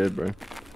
good, bro.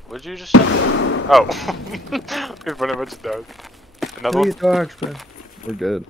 What did you just say? Oh. We've run a bunch of dogs. Another Three one? dogs, bro. We're good.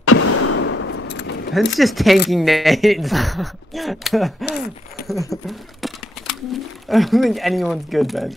Ben's just tanking nades. I don't think anyone's good, Ben.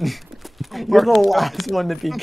You're the last one to be good.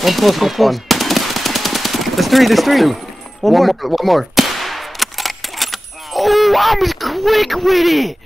One close, one close. There's three, there's three. One, One more. more. One more. Was quick with it!